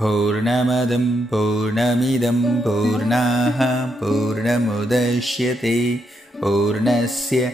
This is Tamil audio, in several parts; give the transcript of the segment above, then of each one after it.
पूर्णमदं पूर्णमिदं पूर्णाः पूर्णमुदश्यते पूर्णस्य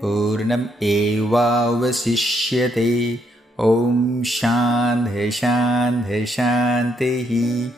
पूर्णम् एवावशिष्यते। ॐ शान्ति शान्ति शान्तिः।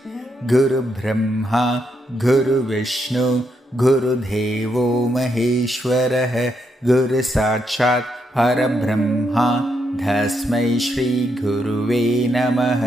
गुरुब्रह्मा गुरुविष्णु गुरुदेवो महेश्वरः। गुरुसाक्षात् परब्रह्मा तस्मै श्रीगुरुवे नमः।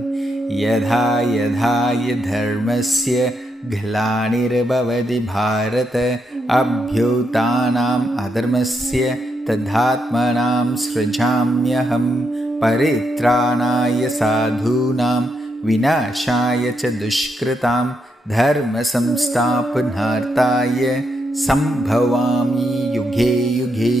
यथा यथा हि धर्मस्य ग्लानिर्भवति भारत। अभ्युतानाम् अधर्मस्य तथात्मनां सृजाम्यहं। परित्राणाय साधूनां विनाशाय च दुष्कृतां धर्मसंस्थापनार्थाय सम्भवामि युगे युगे।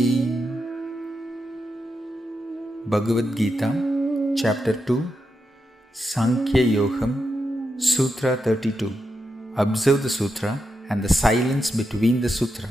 भगवद्गीता चाप्टर् टु साङ्ख्ययोगं सूत्र thirty two Observe the sutra and the silence between the sutra.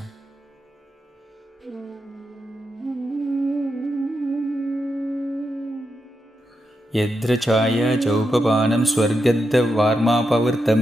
यद्र छाया चौपपानं स्वर्गद्धवार्मापवृतं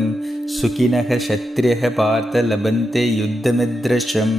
सुखिनः क्षत्रियः पार्थ लभन्ते युद्धमिद्रशम्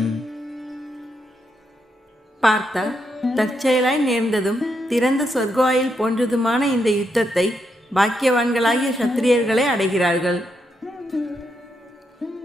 பார்த்தா தற்செயலாய் நேர்ந்ததும் திறந்த சொர்க்கவாயில் போன்றதுமான இந்த யுத்தத்தை பாக்கியவான்களாகிய சத்திரியர்களே அடைகிறார்கள்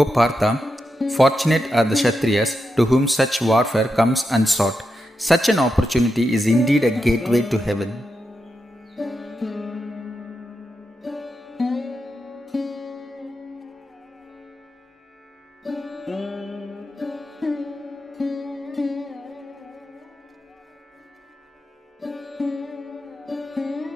O Partha, fortunate are the Kshatriyas to whom such warfare comes unsought. Such an opportunity is indeed a gateway to heaven.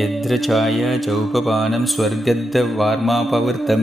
यद्र छाया चौपपानं स्वर्गद्धवार्मापवृतं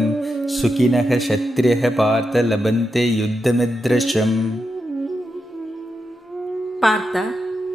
सुखिनः क्षत्रियः पार्थ लभन्ते युद्धमिद्रशम् பார்த்தா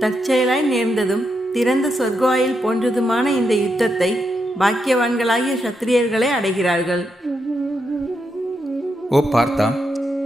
தற்செயலாய் நேர்ந்ததும் திறந்த சொர்க்கவாயில் போன்றதுமான இந்த யுத்தத்தை பாக்கியவான்களாகிய சத்திரியர்களே அடைகிறார்கள் O Partha,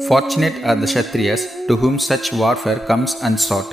fortunate are the Kshatriyas to whom such warfare comes unsought.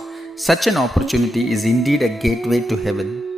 Such an opportunity is indeed a gateway to heaven. यद्र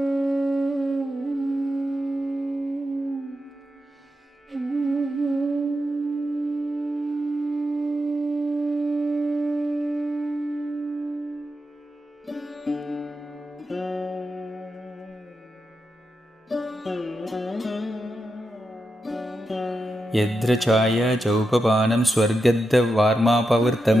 छाया चौपपानं स्वर्गद्धवार्मापवृतं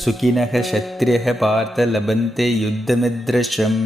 सुखिनः क्षत्रियः पार्थ लभन्ते युद्धमिद्रशम्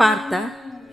பார்த்தா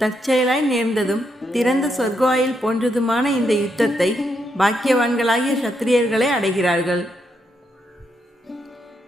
தற்செயலாய் நேர்ந்ததும் திறந்த சொர்க்கவாயில் போன்றதுமான இந்த யுத்தத்தை பாக்கியவான்களாகிய சத்திரியர்களே அடைகிறார்கள்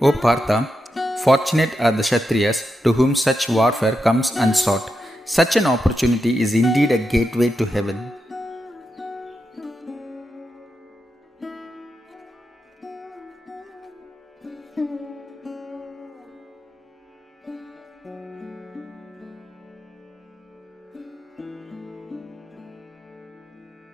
O Partha, fortunate are the Kshatriyas to whom such warfare comes unsought. Such an opportunity is indeed a gateway to heaven.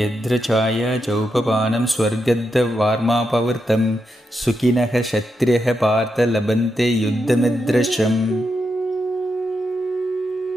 यद्र छाया चौपपानं स्वर्गद्धवार्मापवृतं सुखिनः क्षत्रियः पार्थ लभन्ते युद्धमिद्रशम्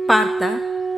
பார்த்தா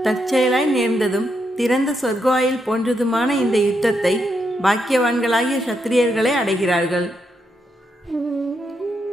தற்செயலாய் நேர்ந்ததும் திறந்த சொர்க்கவாயில் போன்றதுமான இந்த யுத்தத்தை பாக்கியவான்களாகிய சத்திரியர்களே அடைகிறார்கள்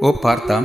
O Partha,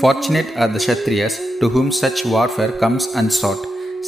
fortunate are the Kshatriyas to whom such warfare comes unsought.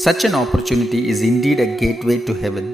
Such an opportunity is indeed a gateway to heaven.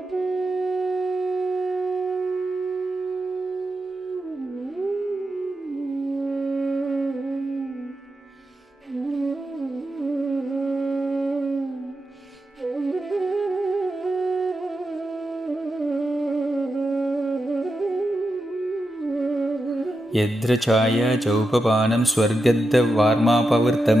यद्रचाय चौपपानं स्वर्गद्वार्मापवृतं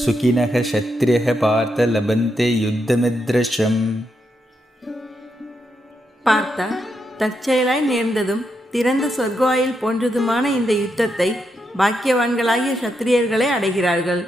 सुखिनः क्षत्रियः पार्थ लभन्ते युद्धमिदृशम् பார்த்தா தற்செயலாய் நேர்ந்ததும் திறந்த சொர்க்கவாயில் போன்றதுமான இந்த யுத்தத்தை பாக்கியவான்களாகிய சத்திரியர்களே அடைகிறார்கள்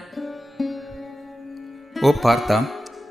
O Partha,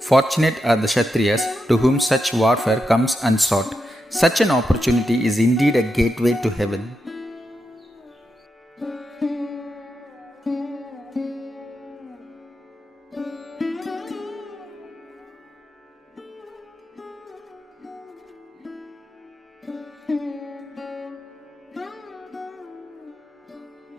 fortunate are the Kshatriyas to whom such warfare comes unsought. Such an opportunity is indeed a gateway to heaven.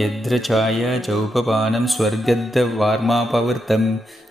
यद्रचाय चौपपानं स्वर्गद्वार्मापवृतं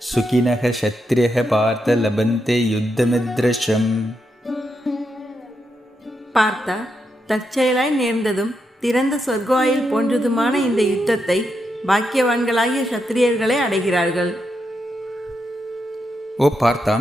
सुखिनः क्षत्रियः पार्थ लभन्ते युद्धमिदृशम् பார்த்தா தற்செயலாய் நேர்ந்ததும் திறந்த சொர்க்கவாயில் போன்றதுமான இந்த யுத்தத்தை பாக்கியவான்களாகிய சத்திரியர்களே அடைகிறார்கள் O Partha,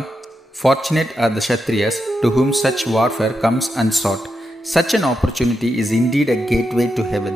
fortunate are the Kshatriyas to whom such warfare comes unsought. Such an opportunity is indeed a gateway to heaven.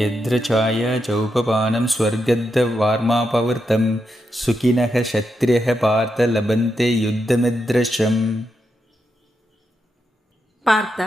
यद्रचाय चौपपानं स्वर्गद्वार्मापवृतं सुखिनः क्षत्रियः पार्थ लभन्ते युद्धमिदृशम् பார்த்தா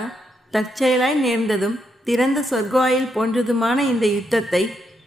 தற்செயலாய் நேர்ந்ததும் திறந்த சொர்க்கவாயில் போன்றதுமான இந்த யுத்தத்தை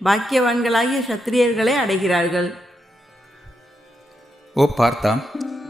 பாக்கியவான்களாகிய சத்திரியர்களே அடைகிறார்கள் O Partha,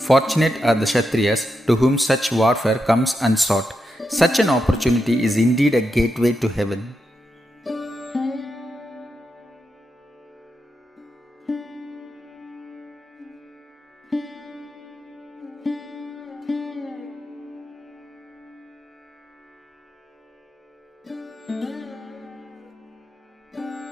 fortunate are the Kshatriyas to whom such warfare comes unsought. Such an opportunity is indeed a gateway to heaven.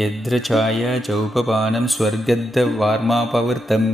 यद्रचाय चौपपानं स्वर्गद्वार्मापवृतं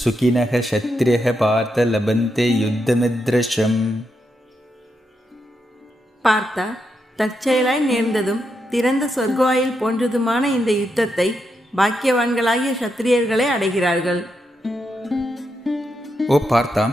सुखिनः क्षत्रियः पार्थ लभन्ते युद्धमिदृशम् பார்த்தா தற்செயலாய் நேர்ந்ததும் திறந்த சொர்க்கவாயில் போன்றதுமான இந்த யுத்தத்தை பாக்கியவான்களாகிய சத்திரியர்களே அடைகிறார்கள் O Partha,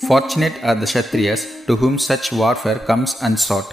fortunate are the Kshatriyas to whom such warfare comes unsought.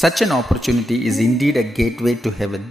Such an opportunity is indeed a gateway to heaven.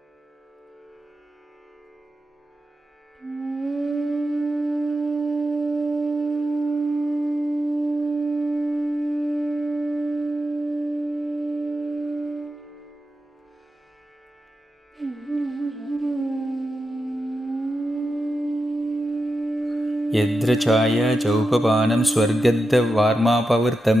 यद्रचाय चौपपानं स्वर्गद्वार्मापवृतं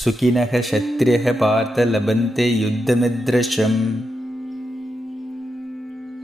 सुखिनः क्षत्रियः पार्थ लभन्ते युद्धमिदृशम्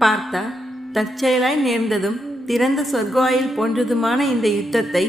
பார்த்தா தற்செயலாய் நேர்ந்ததும் திறந்த சொர்க்கவாயில் போன்றதுமான இந்த யுத்தத்தை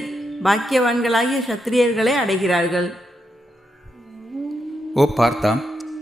பாக்கியவான்களாகிய சத்திரியர்களே அடைகிறார்கள் O Partha,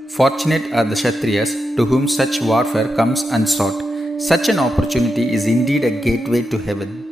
fortunate are the Kshatriyas to whom such warfare comes unsought. Such an opportunity is indeed a gateway to heaven.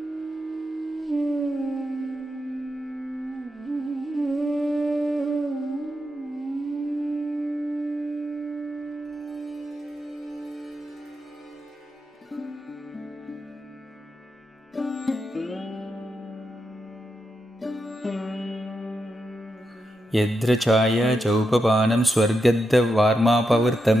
यद्रचाय चौपपानं स्वर्गद्वार्मापवृतं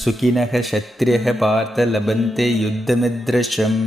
सुखिनः क्षत्रियः पार्थ लभन्ते युद्धमिदृशम्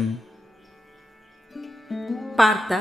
பார்த்தா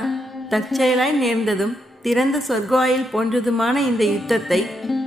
தற்செயலாய் நேர்ந்ததும் திறந்த சொர்க்கவாயில் போன்றதுமான இந்த யுத்தத்தை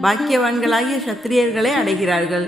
பாக்கியவான்களாகிய சத்திரியர்களே அடைகிறார்கள்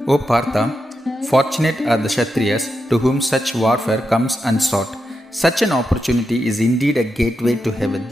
O Partha, fortunate are the Kshatriyas to whom such warfare comes unsought. Such an opportunity is indeed a gateway to heaven.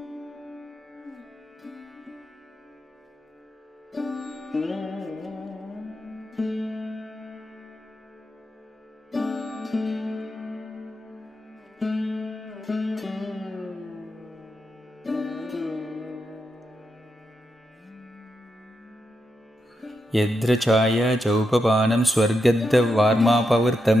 यद्र छाया चौपपानं स्वर्गद्धवार्मापवृतं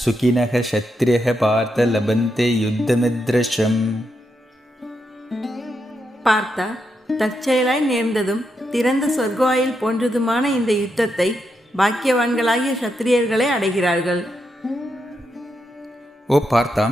सुखिनः क्षत्रियः पार्थ लभन्ते युद्धमिदृशम् பார்த்தா தற்செயலாய் நேர்ந்ததும் திறந்த சொர்க்கவாயில் போன்றதுமான இந்த யுத்தத்தை பாக்கியவான்களாகிய சத்திரியர்களே அடைகிறார்கள் O Partha,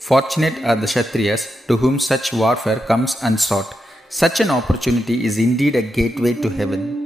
fortunate are the Kshatriyas to whom such warfare comes unsought. Such an opportunity is indeed a gateway to heaven. यद्र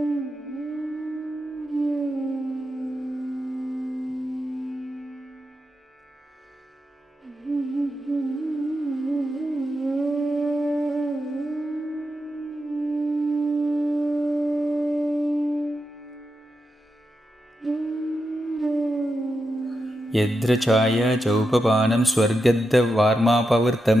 छाया चौपपानं स्वर्गद्धवार्मापवृतं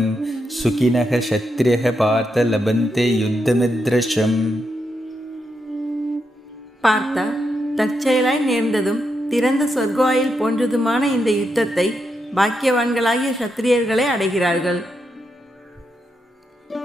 सुखिनः क्षत्रियः पार्थ लभन्ते युद्धमिदृशम् பார்த்தா தற்செயலாய் நேர்ந்ததும் திறந்த சொர்க்கவாயில் போன்றதுமான இந்த யுத்தத்தை பாக்கியவான்களாகிய சத்திரியர்களே அடைகிறார்கள்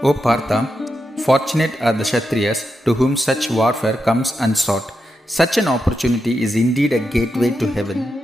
O Partha, fortunate are the Kshatriyas to whom such warfare comes unsought. Such an opportunity is indeed a gateway to heaven. यद्र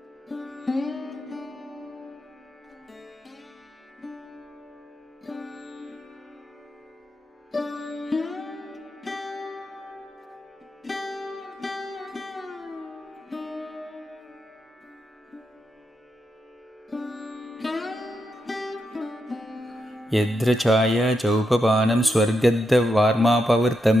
छाया चौपपानं स्वर्गद्धवार्मापवृतं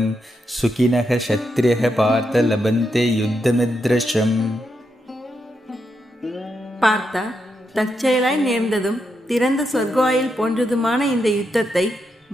सुखिनः क्षत्रियः पार्थ लभन्ते युद्धमिदृशम् பார்த்தா தற்செயலாய் நேர்ந்ததும் திறந்த சொர்க்கவாயில் போன்றதுமான இந்த யுத்தத்தை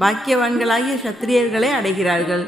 பாக்கியவான்களாகிய சத்திரியர்களே அடைகிறார்கள்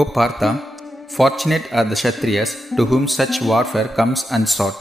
O Partha, fortunate are the Kshatriyas to whom such warfare comes unsought.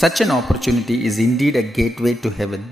Such an opportunity is indeed a gateway to heaven.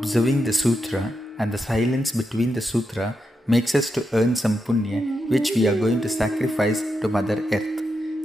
Observing the sutra and the silence between the sutra makes us to earn some punya which we are going to sacrifice to Mother Earth.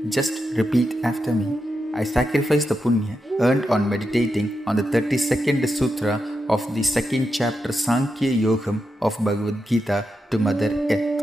Just repeat after me. I sacrifice the punya earned on meditating on the 32nd sutra of the second chapter Sankhya Yogam of Bhagavad Gita to Mother Earth.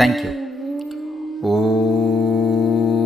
Thank you. ॐ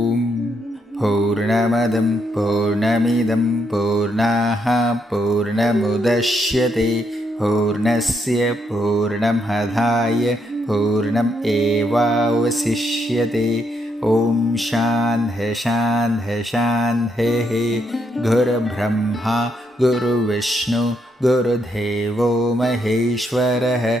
पूर्णमदं पूर्णमिदं पूर्णाः पूर्णमुदश्यते। पूर्णस्य पूर्णमधाय पूर्णम् एवावशिष्यते। ॐ शान्ध शान्ध शान्धेः गुरुब्रह्मा गुरुविष्णु गुरुदेवो महेश्वरः।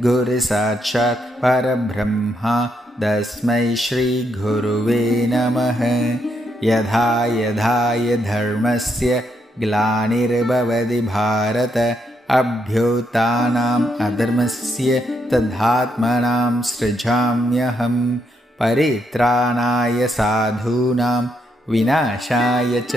गुरुसाक्षात् परब्रह्मा तस्मै श्रीगुरुवे नमः यथा यथाय धर्मस्य ग्लानिर्भवति भारत। अभ्युत्थानाम् अधर्मस्य तदात्मनां सृजाम्यहं परित्राणाय साधूनां विनाशाय च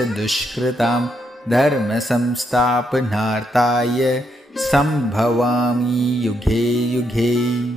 दुष्कृतां धर्मसंस्थापनार्थाय सम्भवामि युगे।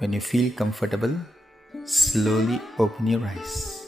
When you feel comfortable, slowly open your eyes.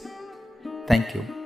Thank you.